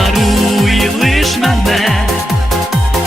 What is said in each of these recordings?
Чаруй лиш мене,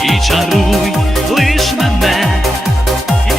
і чаруй лиш мене,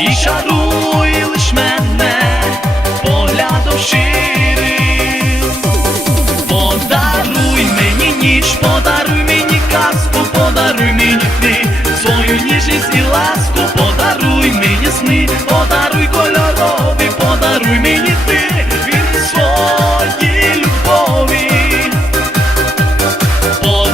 і чаруй.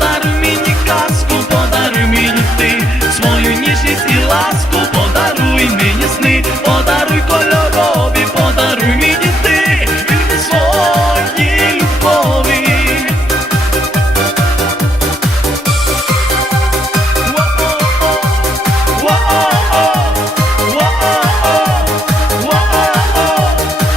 Подаруй мені казку, подаруй мені ти, свою ніжність і ласку, подаруй мені сни. подаруй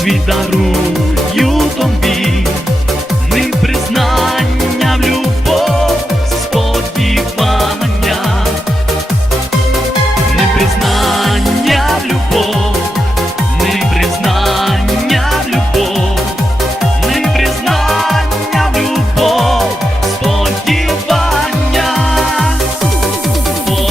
свій дарунок.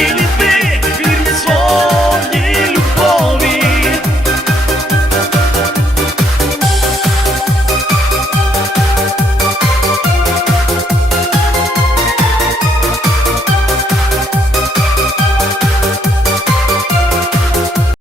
feeling.